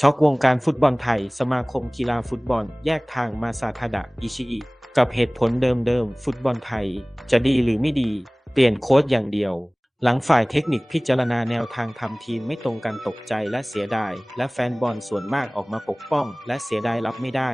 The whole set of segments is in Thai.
ช็อกวงการฟุตบอลไทย สมาคมกีฬาฟุตบอล แยกทางมาซาทาดะอิชิอิกับเหตุผลเดิมๆ ฟุตบอลไทย จะดีหรือไม่ดี เปลี่ยนโค้ชอย่างเดียว หลังฝ่ายเทคนิคพิจารณาแนวทางทำทีมไม่ตรงกันตกใจและเสียดาย และแฟนบอลส่วนมากออกมาปกป้อง และเสียดายรับไม่ได้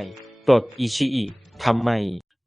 ปลดอิชิอิทำไม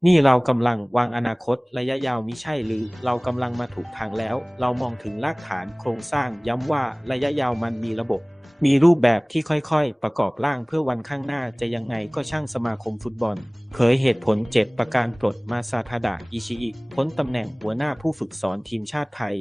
นี่เรากำลังวางอนาคตระยะยาวมิใช่หรือ เรากำลังมาถูกทางแล้ว เรามองถึงรากฐานโครงสร้างย้ำว่าระยะยาวมันมีระบบ มีรูปแบบที่ค่อยๆ ประกอบร่างเพื่อวันข้างหน้าจะยังไงก็ช่างสมาคมฟุตบอล เผยเหตุผล 7 ประการปลดมาซาทาดะอิชิอิพ้นตำแหน่งหัวหน้าผู้ฝึกสอนทีมชาติไทย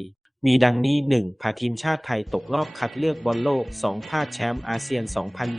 มีดังนี้ 1. พาทีมชาติไทยตกรอบคัดเลือกบอลโลก 2. พลาดแชมป์อาเซียน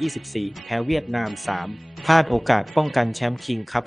2024 แพ้เวียดนาม 3. พลาดโอกาสป้องกันแชมป์คิงคัพ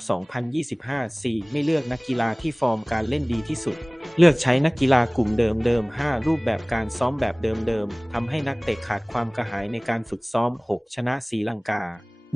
2025 4. ไม่เลือกนักกีฬาที่ฟอร์มการเล่นดีที่สุด เลือกใช้นักกีฬากลุ่มเดิมๆ 5 รูปแบบการซ้อมแบบเดิมๆ ทำให้นักเตะขาดความกระหายในการฝึกซ้อม 6 ชนะศรีลังกา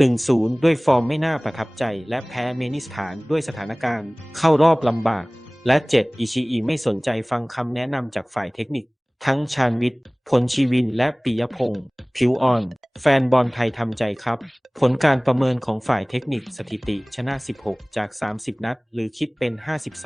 1-0 ด้วยฟอร์มไม่น่าประทับใจ และแพ้เมนิสถานด้วยสถานการณ์ เข้ารอบลำบาก และ 7 อิชิอิไม่สนใจฟังคำแนะนำจากฝ่ายเทคนิค ทั้งชาญวิทย์พลชีวินและปิยพงศ์ ผิวอ่อน แฟนบอลไทยทำใจครับ ผลการประเมินของฝ่ายเทคนิคสถิติชนะ 16 จาก 30 นัด หรือคิดเป็น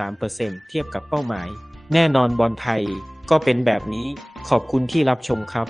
53%เทียบกับเป้าหมาย แน่นอนบอลไทยก็เป็นแบบนี้ ขอบคุณที่รับชมครับ